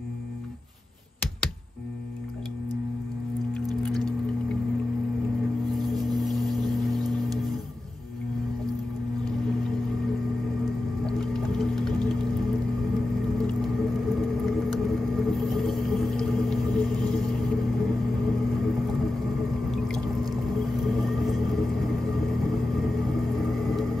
Mm.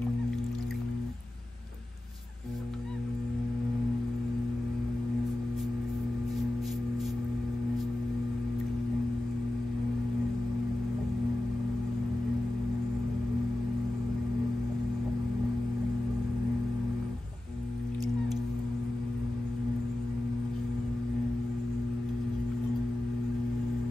Mm.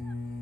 Mm.